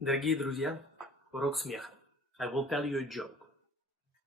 Дорогие друзья, урок смеха. I will tell you a joke.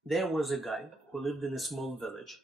There was a guy who lived in a small village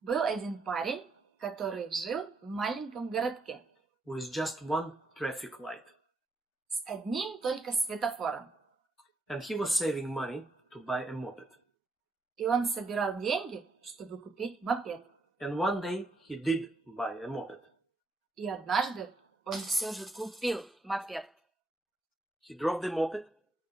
Был один парень, который жил в маленьком городке with just one traffic light. с одним только светофором. And he was saving money to buy a moped. И он собирал деньги, чтобы купить мопед. And one day he did buy a moped. И однажды он все же купил мопед. He drove the moped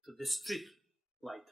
to the street light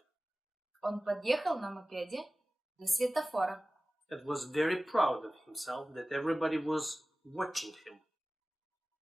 Он подъехал на мопеде до светофора and was very proud of himself that everybody was watching him.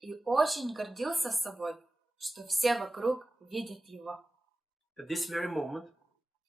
и очень гордился собой, что все вокруг видят его. At this very moment,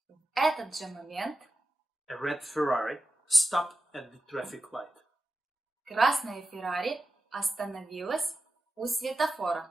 В этот же момент a red Ferrari stopped at the traffic light. красная Феррари остановилась у светофора.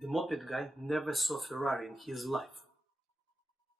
The moped guy never saw Ferrari in his life.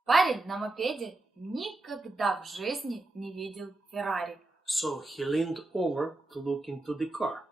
Парень на мопеде никогда в жизни не видел Феррари. So he leaned over to look into the car.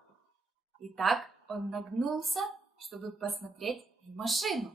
Итак, он нагнулся, чтобы посмотреть в машину,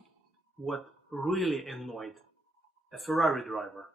What really annoyed a Ferrari driver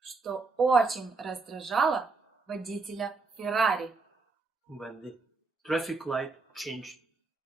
что очень раздражало водителя Феррари, when the traffic light changed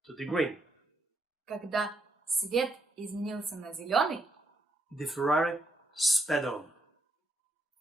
to the green. Когда свет изменился на зеленый, The Ferrari sped on,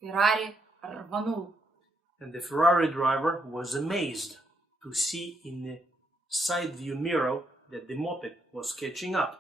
Феррари рванул. and the Ferrari driver was amazed to see in the side view mirror that the moped was catching up.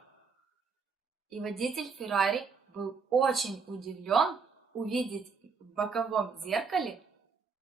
И водитель Феррари был очень удивлен увидеть в боковом зеркале,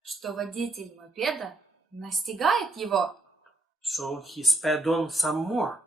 что водитель мопеда настигает его, So he sped on some more,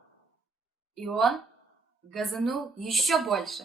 и он газанул еще больше.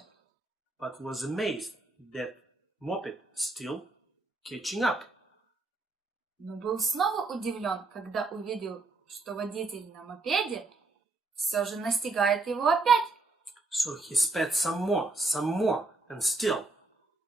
but was amazed that moped still catching up. Но был снова удивлен, когда увидел, что водитель на мопеде все же настигает его опять. So he sped some more, some more, and still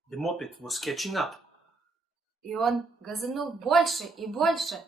the moped was catching up. И он газанул больше и больше,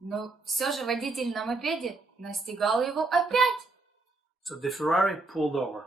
но все же водитель на мопеде настигал его опять. So the Ferrari pulled over,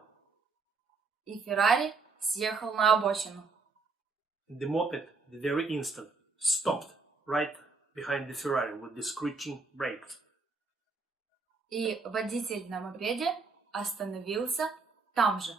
И Феррари съехал на обочину. and the moped, the very instant, stopped right behind the Ferrari with the screeching brakes. И водитель на мопеде остановился там же.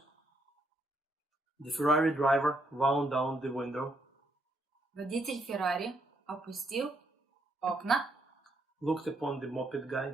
The Ferrari driver wound down the window, Водитель Феррари опустил окна, looked upon the moped guy,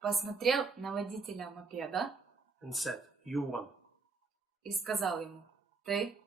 Посмотрел на водителя мопеда and said, You won. и сказал ему, ты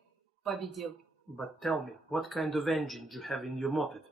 победил. But tell me, what kind of engine do you have in your moped?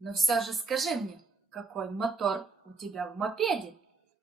Но все же скажи мне, какой мотор у тебя в мопеде?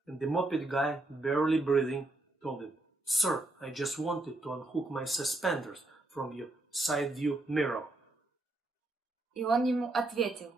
And the moped guy, barely breathing, told him, Sir, I just wanted to unhook my suspenders from your side view mirror. И он ему ответил,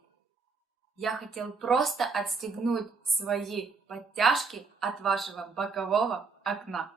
я хотел просто отстегнуть свои подтяжки от вашего бокового окна.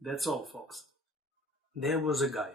That's all, folks. There was a guy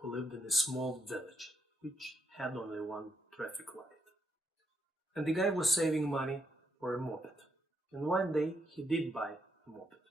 who lived in a small village which had only one traffic light. And the guy was saving money for a moped. And one day he did buy a moped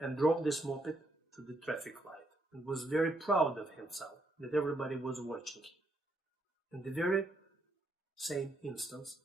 and drove this moped to the traffic light and was very proud of himself that everybody was watching him. In the very same instance,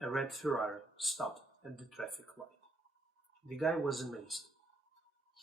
a red Ferrari stopped at the traffic light. The guy was amazed.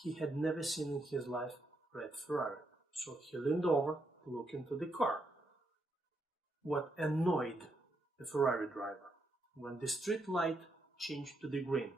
He had never seen in his life red Ferrari, so he leaned over to look into the car. What annoyed the Ferrari driver when the street light changed to the green,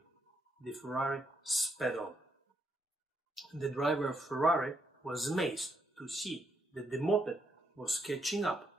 the Ferrari sped on. The driver of Ferrari was amazed to see that the moped was catching up.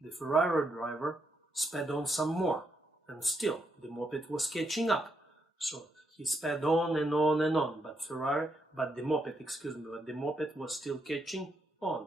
The Ferrari driver sped on some more, and still the moped was catching up. So he sped on and on and on, but Ferrari, but the moped, excuse me, but the moped was still catching on.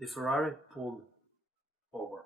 The Ferrari pulled over.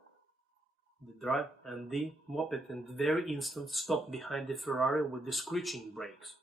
The drive and the moped in the very instant stopped behind the Ferrari with the screeching brakes.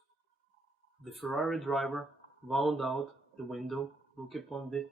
The Ferrari driver wound out the window, looked upon the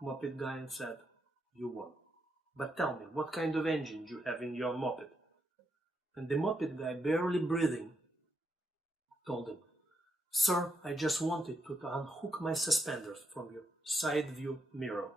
moped guy and said, You won. But tell me, what kind of engine do you have in your moped? And the moped guy, barely breathing, told him, Sir, I just wanted to unhook my suspenders from your side view mirror.